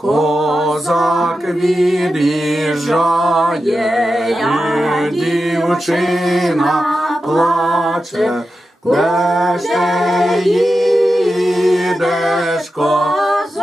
Козак від'їжджає, і дівчина плаче, де ж ти їдеш, козаче?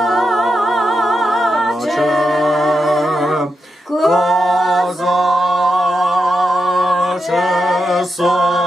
Козаче, соколю,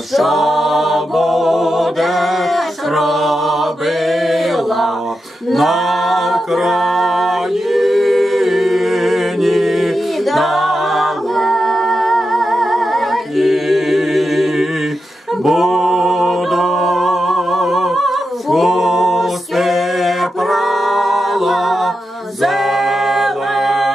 мила, що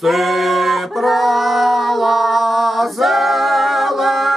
хусти прала зелене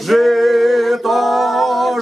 жито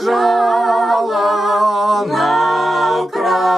жала на Україні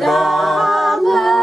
далекій.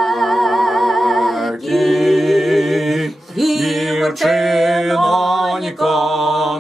Дівчинонько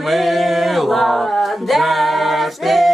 мила, де ж ти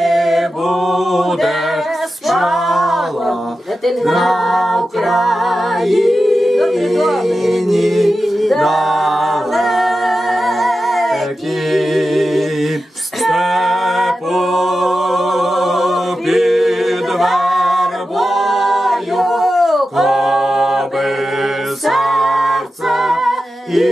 на Україні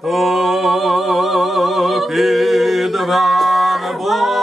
Степу під вербою,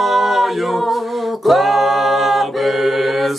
коби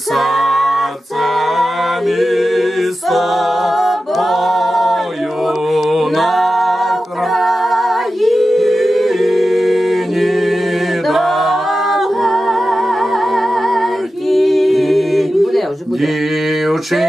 тобою на далекій. Вже буде. Дівчинонько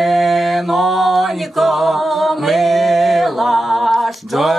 мила, що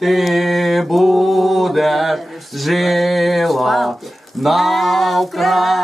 ти будеш жила на Україні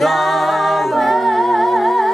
далеко.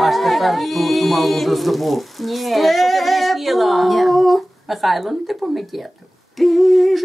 Аж тепер тут мало до собою. Ні, що ти будеш їла? Михайло, ну ти помикету.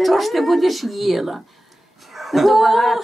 Що ж ти будеш їла?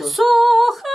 Суха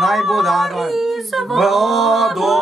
Найбударой водою,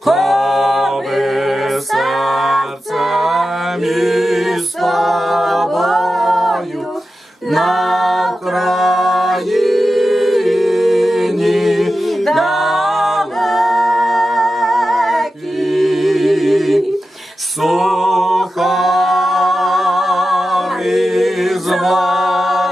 коби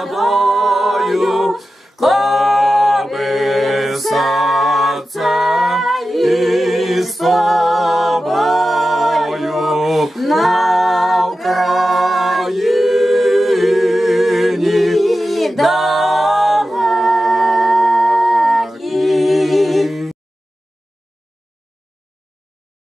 водою, клави серце і.